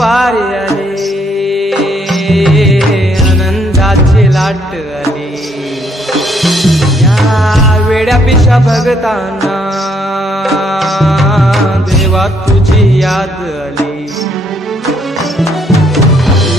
विठोची आले आनंदाची लाट आली. या वेड्या पिशा भगताना देवा तुझी याद आली.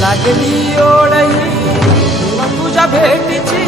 लागली ओळही तुझ्या भेटीची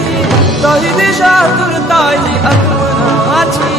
तरी दिशा तुरताई आठवणाची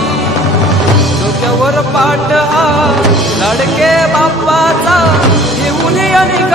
डोक्यावर पाट लडके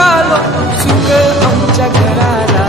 तेव्हाचा सुख आमच्या घराला.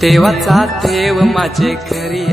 देवाचा देव माझे घरी